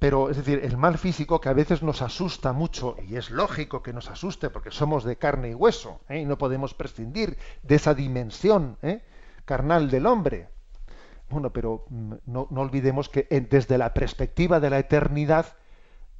Pero es decir, el mal físico que a veces nos asusta mucho, y es lógico que nos asuste porque somos de carne y hueso, ¿eh? y no podemos prescindir de esa dimensión ¿eh? Carnal del hombre. Bueno, pero mm, no, olvidemos que desde la perspectiva de la eternidad,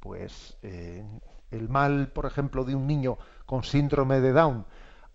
pues eh, el mal, por ejemplo, de un niño con síndrome de Down,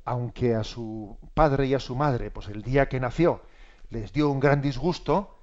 aunque a su padre y a su madre, pues el día que nació, les dio un gran disgusto,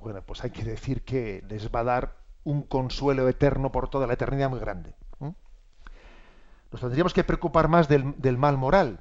bueno, pues hay que decir que les va a dar un consuelo eterno por toda la eternidad muy grande. Nos tendríamos que preocupar más del, mal moral,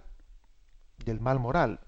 del mal moral,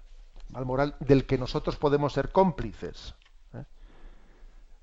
mal moral del que nosotros podemos ser cómplices. ¿eh?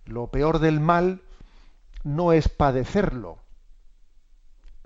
Lo peor del mal no es padecerlo,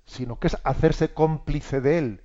sino que es hacerse cómplice de él,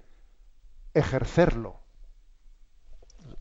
ejercerlo.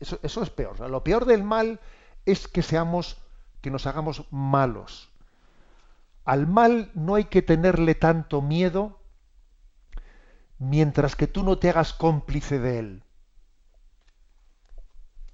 Eso, eso es peor. lo peor del mal es que seamos, que nos hagamos malos al mal no hay que tenerle tanto miedo mientras que tú no te hagas cómplice de él.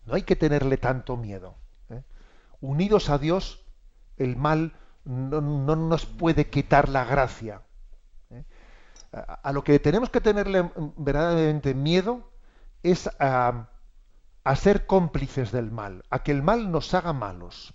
No hay que tenerle tanto miedo. ¿eh? Unidos a Dios, el mal no, nos puede quitar la gracia. ¿eh? A, lo que tenemos que tenerle verdaderamente miedo es a, a ser cómplices del mal, a que el mal nos haga malos.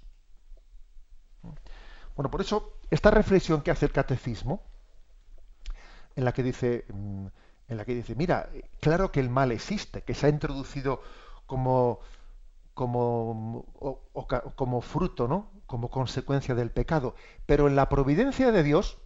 Bueno, por eso esta reflexión que hace el catecismo, en la que dice, mm, en la que dice, mira, claro que el mal existe, que se ha introducido como, como, como fruto, ¿no? como consecuencia del pecado. Pero en la providencia de Dios,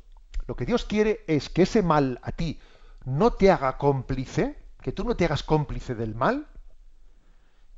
lo que Dios quiere es que ese mal a ti no te haga cómplice, que tú no te hagas cómplice del mal,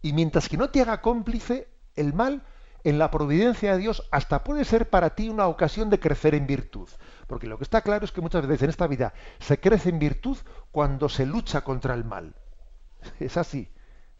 y mientras que no te haga cómplice, el mal en la providencia de Dios hasta puede ser para ti una ocasión de crecer en virtud. Porque lo que está claro es que muchas veces en esta vida se crece en virtud cuando se lucha contra el mal. Es así.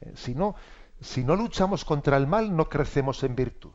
Eh, si no, si no luchamos contra el mal, no crecemos en virtud.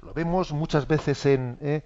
Lo vemos muchas veces en, eh,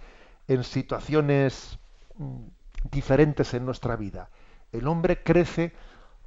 situaciones mm, diferentes en nuestra vida. El hombre crece,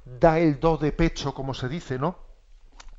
da el do de pecho, como se dice, ¿no?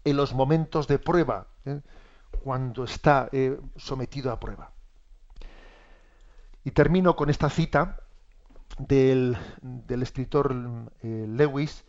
En los momentos de prueba. ¿eh? cuando está eh, sometido a prueba. Y termino con esta cita del, escritor eh, Lewis,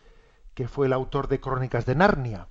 que fue el autor de Crónicas de Narnia.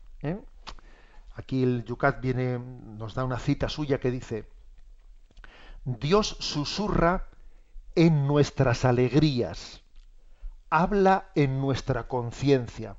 Aquí el Yucat viene, nos da una cita suya que dice: Dios susurra en nuestras alegrías, habla en nuestra conciencia,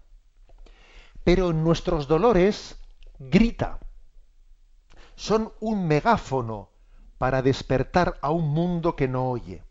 pero en nuestros dolores grita son un megáfono para despertar a un mundo que no oye.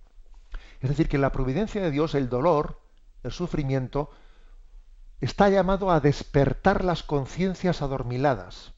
Es decir, que en la providencia de Dios el dolor, el sufrimiento, está llamado a despertar las conciencias adormiladas.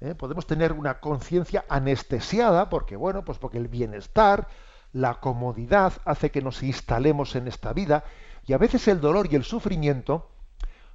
¿eh? podemos tener una conciencia anestesiada, porque bueno, pues porque el bienestar, la comodidad hace que nos instalemos en esta vida, y a veces el dolor y el sufrimiento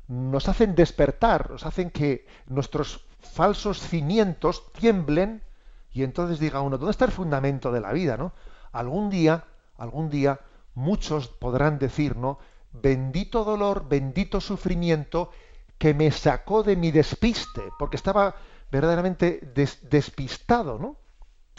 nos hacen despertar, nos hacen que nuestros falsos cimientos tiemblen, y entonces diga uno, ¿dónde está el fundamento de la vida? ¿no? Algún día, algún día, muchos podrán decir, ¿no? Bendito dolor, bendito sufrimiento que me sacó de mi despiste, porque estaba verdaderamente despistado, ¿no?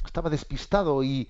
Estaba despistado y,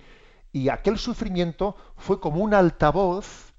aquel sufrimiento fue como un altavoz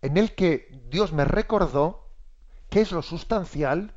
en el que Dios me recordó qué es lo sustancial,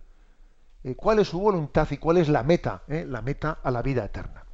eh, cuál es su voluntad y cuál es la meta, eh, la meta a la vida eterna.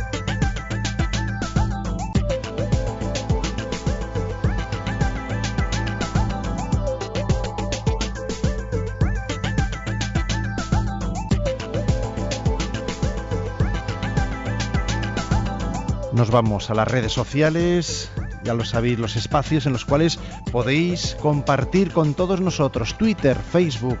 Nos vamos a las redes sociales, ya lo sabéis, los espacios en los cuales podéis compartir con todos nosotros, Twitter, Facebook,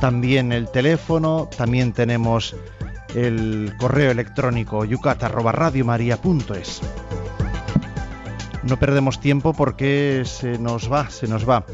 también el teléfono, también tenemos el correo electrónico yucat@radiomaria.es. No perdemos tiempo porque se nos va, se nos va.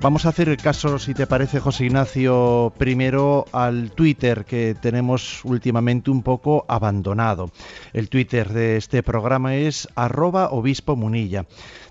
Vamos a hacer caso, si te parece, José Ignacio, primero al Twitter que tenemos últimamente un poco abandonado. El Twitter de este programa es arroba obispo munilla.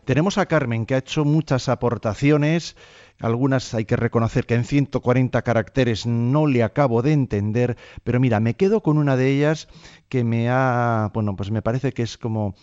Tenemos a Carmen que ha hecho muchas aportaciones. Algunas hay que reconocer que en 140 caracteres no le acabo de entender, pero mira, me quedo con una de ellas que me ha, bueno, pues me parece que es como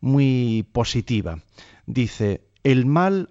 muy positiva. Dice, el mal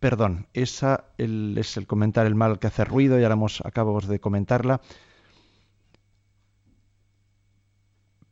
perdón, esa es el comentar el mal que hace ruido, ya la hemos, acabamos de comentarla.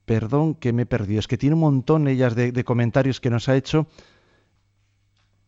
Perdón que me he perdido, es que tiene un montón ellas de, comentarios que nos ha hecho.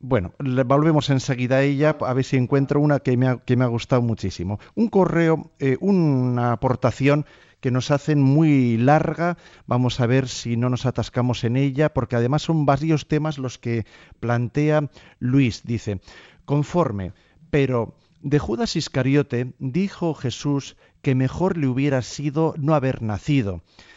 Bueno, volvemos enseguida a ella, a ver si encuentro una que me ha, que me ha gustado muchísimo. Un correo, eh, una aportación que nos hacen muy larga. Vamos a ver si no nos atascamos en ella, porque además son varios temas los que plantea Luis. Dice, conforme, pero de Judas Iscariote dijo Jesús que mejor le hubiera sido no haber nacido.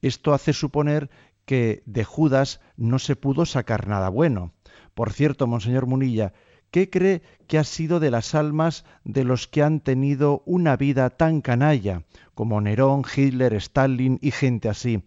Esto hace suponer que de Judas no se pudo sacar nada bueno. Por cierto, Monseñor Munilla, ¿qué cree que ha sido de las almas de los que han tenido una vida tan canalla, como Nerón, Hitler, Stalin y gente así?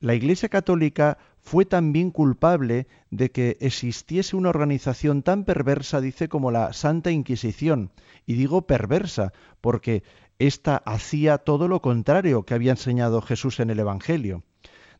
La Iglesia Católica fue también culpable de que existiese una organización tan perversa, dice, como la Santa Inquisición. Y digo perversa, porque ésta hacía todo lo contrario que había enseñado Jesús en el Evangelio.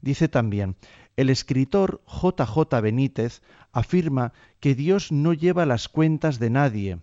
Dice también, el escritor J. J. Benítez afirma que Dios no lleva las cuentas de nadie.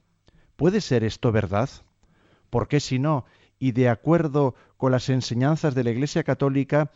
¿Puede ser esto verdad? ¿Por qué si no, y de acuerdo con las enseñanzas de la Iglesia Católica,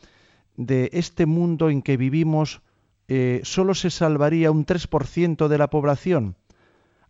de este mundo en que vivimos eh, solo se salvaría un 3% de la población?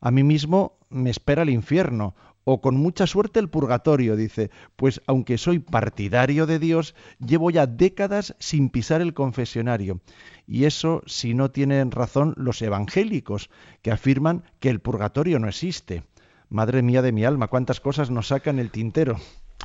A mí mismo me espera el infierno, o con mucha suerte el purgatorio, dice, pues aunque soy partidario de Dios, llevo ya décadas sin pisar el confesionario. Y eso si no tienen razón los evangélicos, que afirman que el purgatorio no existe. Madre mía de mi alma, cuántas cosas nos sacan el tintero.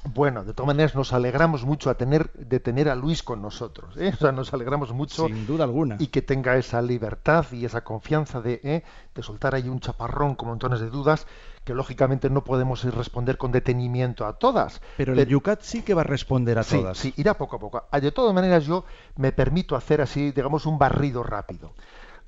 Bueno, de todas maneras nos alegramos mucho a tener, de tener a Luis con nosotros. ¿eh? O sea, nos alegramos mucho. Sin duda alguna. Y que tenga esa libertad y esa confianza de, ¿eh? de soltar ahí un chaparrón con montones de dudas que lógicamente no podemos responder con detenimiento a todas. Pero el Yucat sí que va a responder a todas. Sí, irá poco a poco. Ah, de todas maneras, yo me permito hacer así, digamos, un barrido rápido.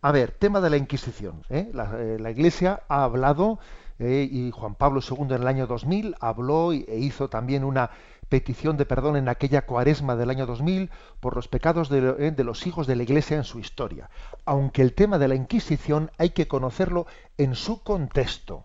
A ver, tema de la Inquisición. ¿eh? La, eh, la, Iglesia ha hablado, eh, y Juan Pablo II en el año 2000 habló e hizo también una petición de perdón en aquella cuaresma del año 2000 por los pecados de, eh, de, los hijos de la Iglesia en su historia. Aunque el tema de la Inquisición hay que conocerlo en su contexto.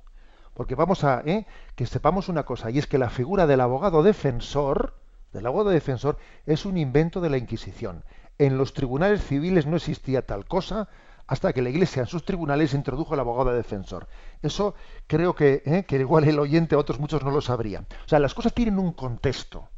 Porque vamos a ¿eh? que sepamos una cosa, y es que la figura del abogado defensor, del abogado defensor, es un invento de la Inquisición. En los tribunales civiles no existía tal cosa hasta que la Iglesia en sus tribunales introdujo el abogado defensor. Eso creo que, ¿eh? que igual el oyente, otros muchos no lo sabrían. O sea, las cosas tienen un contexto.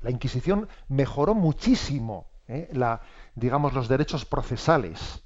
La Inquisición mejoró muchísimo ¿eh? la, digamos, los derechos procesales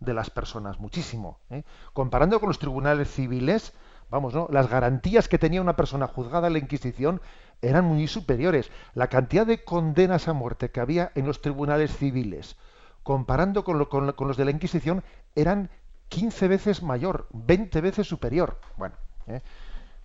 de las personas, muchísimo. ¿eh? Comparando con los tribunales civiles, vamos, ¿no? Las garantías que tenía una persona juzgada en la Inquisición eran muy superiores. La cantidad de condenas a muerte que había en los tribunales civiles, comparando con, los de la Inquisición, eran 15 veces mayor, 20 veces superior. Bueno, ¿eh?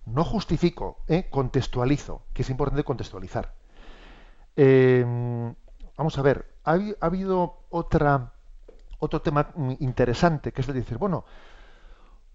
no justifico, ¿eh? contextualizo, que es importante contextualizar. vamos a ver, ha, ha habido otro tema interesante, que es de decir, bueno,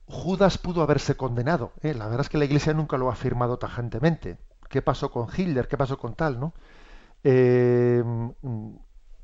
Judas pudo haberse condenado. ¿eh? La verdad es que la Iglesia nunca lo ha afirmado tajantemente. ¿Qué pasó con Hitler? ¿Qué pasó con tal? ¿no?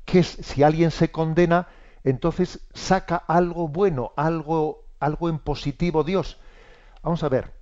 Que si alguien se condena, entonces saca algo bueno, algo, algo en positivo Dios. Vamos a ver.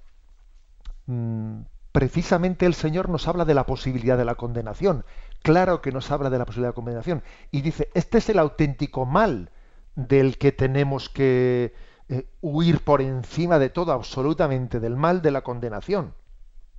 Mm, precisamente el Señor nos habla de la posibilidad de la condenación. Claro que nos habla de la posibilidad de la condenación. Y dice, este es el auténtico mal del que tenemos que eh, huir por encima de todo, absolutamente, del mal de la condenación.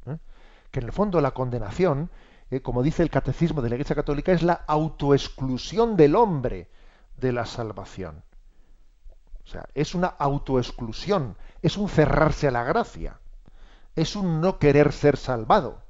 ¿eh? Que en el fondo la condenación, eh, como dice el catecismo de la Iglesia Católica, es la autoexclusión del hombre de la salvación. O sea, es una autoexclusión, es un cerrarse a la gracia, es un no querer ser salvado.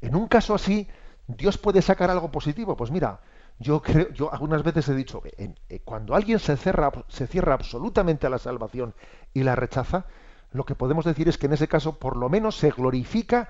En un caso así, Dios puede sacar algo positivo. Pues mira, yo creo, yo algunas veces he dicho, que eh, cuando alguien se cierra, se cierra absolutamente a la salvación y la rechaza, lo que podemos decir es que en ese caso por lo menos se glorifica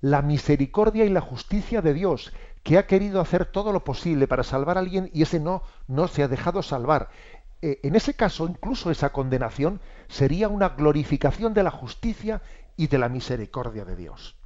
la misericordia y la justicia de Dios, que ha querido hacer todo lo posible para salvar a alguien y ese no, no se ha dejado salvar. Eh, en ese caso, incluso esa condenación sería una glorificación de la justicia y de la misericordia de Dios.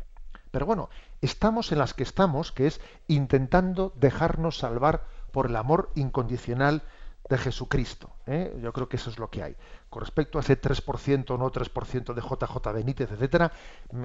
Pero bueno, estamos en las que estamos, que es intentando dejarnos salvar por el amor incondicional de Jesucristo. ¿eh? Yo creo que eso es lo que hay. Con respecto a ese 3% o no 3% de JJ Benítez, etcétera,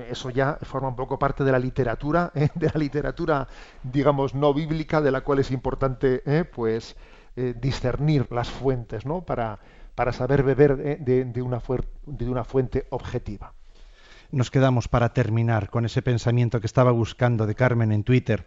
eso ya forma un poco parte de la literatura, ¿eh? de la literatura, digamos, no bíblica, de la cual es importante, ¿eh? pues, discernir las fuentes, ¿no? Para, para saber beber de, de una fuente objetiva nos quedamos para terminar con ese pensamiento que estaba buscando de Carmen en Twitter.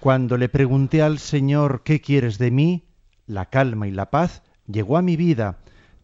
Cuando le pregunté al Señor, ¿qué quieres de mí? La calma y la paz llegó a mi vida.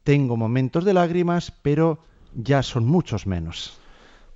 Tengo momentos de lágrimas, pero ya son muchos menos.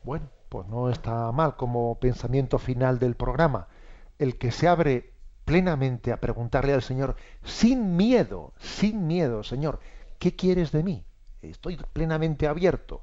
Bueno, pues no está mal como pensamiento final del programa. El que se abre plenamente a preguntarle al Señor, sin miedo, sin miedo, Señor, ¿qué quieres de mí? Estoy plenamente abierto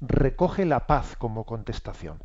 recoge la paz como contestación.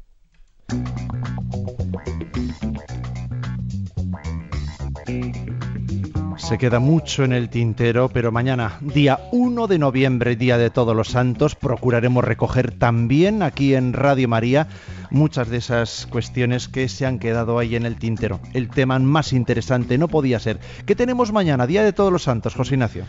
Se queda mucho en el tintero, pero mañana, día 1 de noviembre, Día de Todos los Santos, procuraremos recoger también aquí en Radio María muchas de esas cuestiones que se han quedado ahí en el tintero. El tema más interesante no podía ser. ¿Qué tenemos mañana, Día de Todos los Santos, José Ignacio?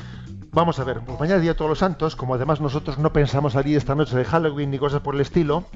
Vamos a ver, pues mañana día de todos los santos, como además nosotros no pensamos salir esta noche de Halloween ni cosas por el estilo.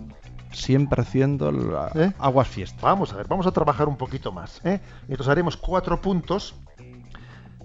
Siempre haciendo la... ¿Eh? aguas fiestas. Vamos a ver, vamos a trabajar un poquito más. ¿eh? Entonces haremos cuatro puntos,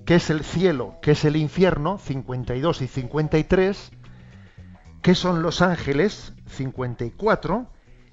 que es el cielo, que es el infierno, 52 y 53, que son los ángeles, 54,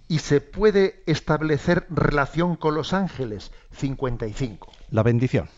y se puede establecer relación con los ángeles, 55. La bendición.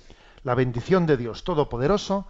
La bendición de Dios Todopoderoso,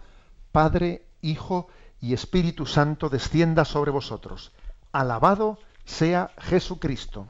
Padre, Hijo y Espíritu Santo descienda sobre vosotros. Alabado sea Jesucristo.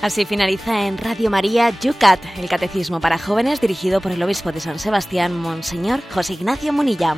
Así finaliza en Radio María Yucat, el catecismo para jóvenes dirigido por el obispo de San Sebastián, Monseñor José Ignacio Munilla.